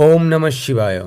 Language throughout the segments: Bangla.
ওম নমঃ শিবায়।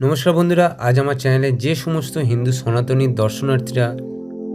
নমস্কার বন্ধুরা, আজ আমার চ্যানেলে যে সমস্ত হিন্দু সনাতনী দর্শনার্থীরা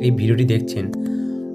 এই ভিডিওটি দেখছেন,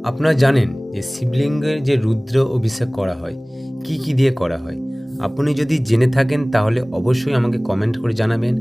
আপনারা জানেন যে শিবলিঙ্গের যে রুদ্র অভিষেক করা হয়, কি কি দিয়ে করা হয়। আপনি যদি জেনে থাকেন, তাহলে অবশ্যই আমাকে কমেন্ট করে জানাবেন।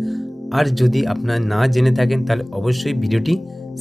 আর যদি আপনারা না জেনে থাকেন, তাহলে অবশ্যই ভিডিওটি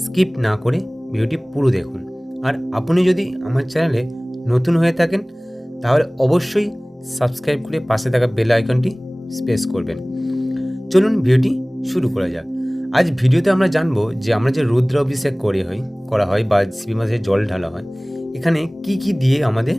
স্কিপ না করে ভিডিওটি পুরো দেখুন। আর আপনি যদি আমার চ্যানেলে নতুন হয়ে থাকেন, তাহলে অবশ্যই সাবস্ক্রাইব করে পাশে থাকা বেল আইকনটি স্পেস করবেন। চলুন ভিডিওটি শুরু করা যাক। আজ ভিডিওতে আমরা জানব যে আমরা যে রুদ্র অভিষেক করে হয়, করা হয় বা শিবি মাসে জল ঢালা হয়, এখানে কি কি দিয়ে আমাদের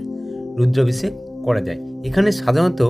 রুদ্র অভিষেক করা যায়? এখানে সাধারণত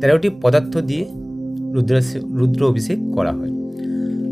তেরোটি পদার্থ দিয়ে রুদ্র রুদ্র অভিষেক করা হয়।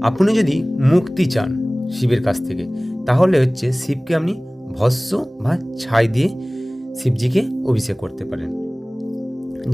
আপনি যদি মুক্তি চান শিবের কাছ থেকে, তাহলে হচ্ছে শিবকে আপনি ভস্য বা ছাই দিয়ে শিবজিকে অভিষেক করতে পারেন।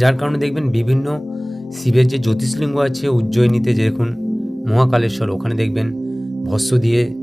যার কারণে দেখবেন বিভিন্ন শিবের যে জ্যোতিষলিঙ্গ আছে, উজ্জয়িনীতে যেরকম মহাকালেশ্বর, ওখানে দেখবেন ভস্য দিয়ে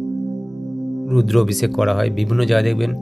রুদ্র অভিষেক করা হয়। বিভিন্ন জায়গায় দেখবেন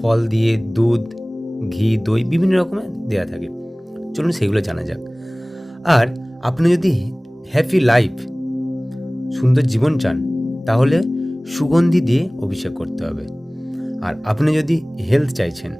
ফল দিয়ে দুধ, ঘি, দই বিভিন্ন রকমের দেয়া থাকে। চলুন সেগুলো জানা যাক। আর আপনি যদি হ্যাপি লাইফ সুন্দর জীবন চান, তাহলে সুগন্ধি দিয়ে অভিষেক করতে হবে। আর আপনি যদি হেলথ চাইছেন,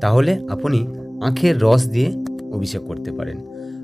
তাহলে আপনি আখের রস দিয়ে অভিষেক করতে পারেন।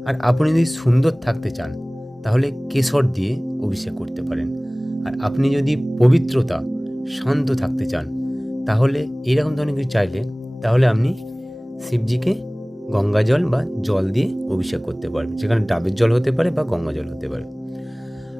আর আপনি যদি সুন্দর থাকতে চান, তাহলে কেশর দিয়ে অভিষেক করতে পারেন। আর আপনি যদি পবিত্রতা, শান্ত থাকতে চান, তাহলে এরকম ধরনের কিছু চাইলে, তাহলে আপনি শিবজিকে গঙ্গা জল বা জল দিয়ে অভিষেক করতে পারবেন। সেখানে ডাবের জল হতে পারে বা গঙ্গা জল হতে পারে।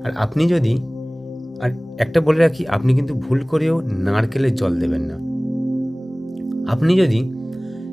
আর আপনি যদি, আর একটা বলে রাখি, আপনি কিন্তু ভুল করেও নারকেলের জল দেবেন না। আপনি যদি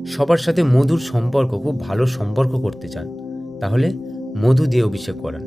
সবার সাথে মধুর সম্পর্ক, খুব ভালো সম্পর্ক করতে চান তাহলে মধু দিয়ে অভিষেক করান।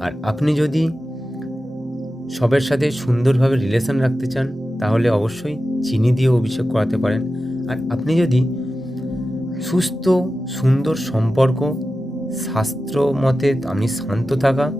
আর আপনি যদি সবের সাথে সুন্দরভাবে রিলেশন রাখতে চান, তাহলে অবশ্যই চিনি দিয়ে অভিষেক করাতে পারেন। আর আপনি যদি সুস্থ, সুন্দর সম্পর্ক, শাস্ত্র মতে আপনি শান্ত থাকা,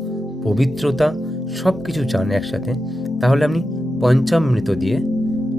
পবিত্রতা সব কিছু চান একসাথে, তাহলে আপনি পঞ্চামৃত দিয়ে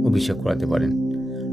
অভিষেক করাতে পারেন।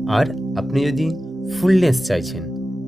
আর আপনি যদি ফুলনেস চাইছেন,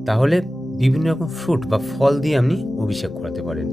তাহলে বিভিন্ন রকম ফ্রুট বা ফল দিয়ে আপনি অভিষেক করাতে পারেন।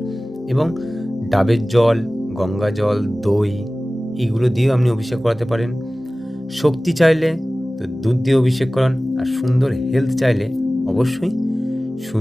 এবং ডাবের জল, গঙ্গা জল, দই, এগুলো দিয়েও আপনি অভিষেক করাতে পারেন। শক্তি চাইলে তো দুধ দিয়ে অভিষেক করান, আর সুন্দর হেলথ চাইলে অবশ্যই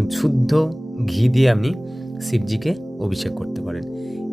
শুদ্ধ ঘি দিয়ে আপনি শিবজিকে অভিষেক করতে পারেন।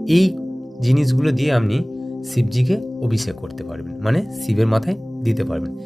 এই জিনিসগুলো দিয়ে আপনি শিবজিকে অভিষেক করতে পারবেন মানে শিবের মাথায় দিতে পারবেন।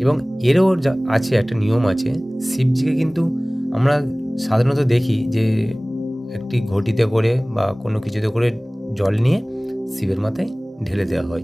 এবং এরও আছে, একটা নিয়ম আছে, শিবজিকে কিন্তু আমরা সাধারণত দেখি যে একটি ঘটিতে করে বা কোনো কিছুতে করে জল নিয়ে শিবের মাথায় ঢেলে দেওয়া হয়।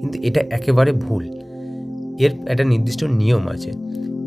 কিন্তু এটা একেবারে ভুল। এর একটা নির্দিষ্ট নিয়ম আছে।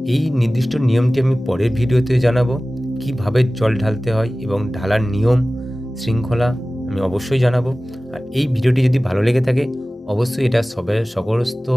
এই নির্দিষ্ট নিয়মটি আমি পরের ভিডিওতে জানাব। কীভাবে জল ঢালতে হয় এবং ঢালার নিয়ম, শৃঙ্খলা আমি অবশ্যই জানাব। আর এই ভিডিওটি যদি ভালো লেগে থাকে, অবশ্যই এটা সবাই সকলস্থ,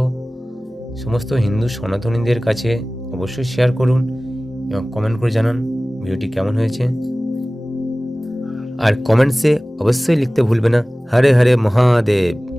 সমস্ত হিন্দু সনাতনীদের কাছে অবশ্যই শেয়ার করুন। কমেন্ট করে জানান ভিডিওটি কেমন হয়েছে। আর কমেন্টসে অবশ্যই লিখতে ভুলবে না। হরে হরে মহাদেব।